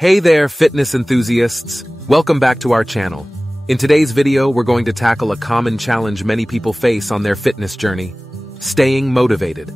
Hey there, fitness enthusiasts! Welcome back to our channel. In today's video, we're going to tackle a common challenge many people face on their fitness journey, staying motivated.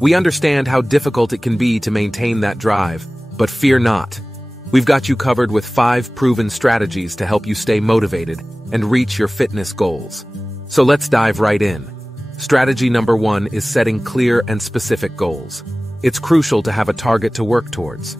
We understand how difficult it can be to maintain that drive, but fear not. We've got you covered with five proven strategies to help you stay motivated and reach your fitness goals. So let's dive right in. Strategy number one is setting clear and specific goals. It's crucial to have a target to work towards.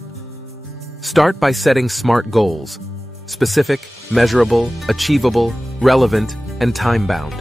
Start by setting SMART goals specific, measurable, achievable, relevant, and time bound.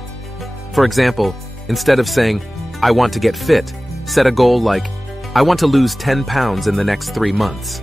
For example, instead of saying, I want to get fit, set a goal like, I want to lose 10 pounds in the next three months.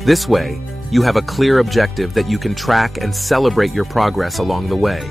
This way, you have a clear objective that you can track and celebrate your progress along the way.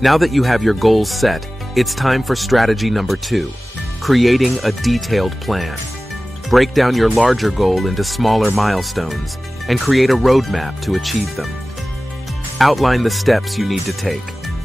Now that you have your goals set, it's time for strategy number two creating a detailed plan. Break down your larger goal into smaller milestones and create a roadmap to achieve them. Outline the steps you need to take,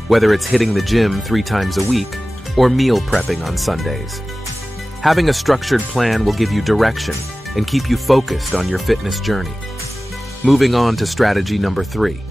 whether it's hitting the gym three times a week or meal prepping on Sundays. Having a structured plan will give you direction and keep you focused on your fitness journey. Moving on to strategy number three,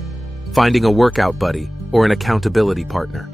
finding a workout buddy or an accountability partner.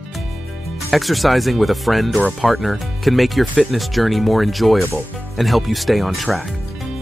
Exercising with a friend or a partner can make your fitness journey more enjoyable and help you stay on track.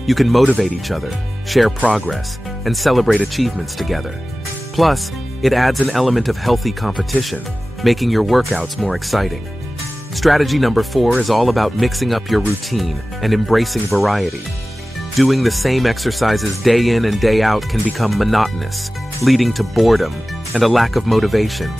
You can motivate each other, share progress, and celebrate achievements together. Plus, it adds an element of healthy competition, making your workouts more exciting. Strategy number four is all about mixing up your routine and embracing variety. Doing the same exercises day in and day out can become monotonous, leading to boredom and a lack of motivation.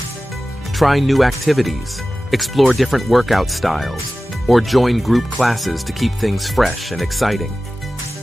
Try new activities, explore different workout styles, or join group classes to keep things fresh and exciting.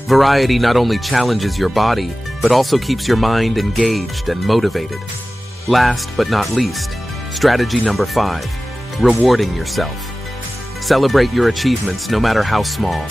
Variety not only challenges your body, but also keeps your mind engaged and motivated. Last but not least, strategy number five, rewarding yourself. Celebrate your achievements no matter how small.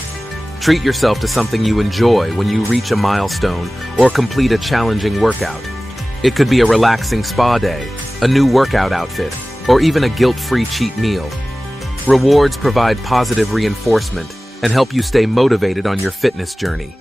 Treat yourself to something you enjoy when you reach a milestone or complete a challenging workout. It could be a relaxing spa day, a new workout outfit, or even a guilt-free cheat meal. Rewards provide positive reinforcement and help you stay motivated on your fitness journey.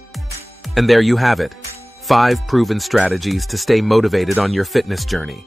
And there you have it, five proven strategies to stay motivated on your fitness journey.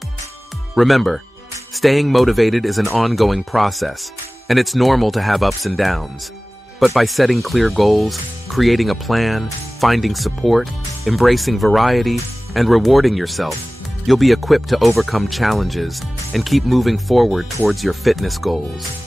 Remember, staying motivated is an ongoing process, and it's normal to have ups and downs. But by setting clear goals, creating a plan, finding support, embracing variety, and rewarding yourself, you'll be equipped to overcome challenges and keep moving forward towards your fitness goals.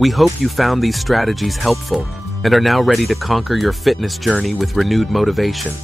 We hope you found these strategies helpful and are now ready to conquer your fitness journey with renewed motivation.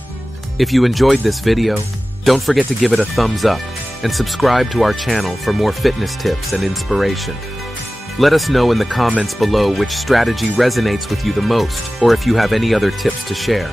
If you enjoyed this video, don't forget to give it a thumbs up and subscribe to our channel for more fitness tips and inspiration. Let us know in the comments below which strategy resonates with you the most or if you have any other tips to share.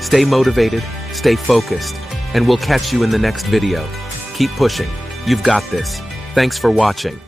Stay motivated, stay focused, and we'll catch you in the next video. Keep pushing. You've got this. Thanks for watching.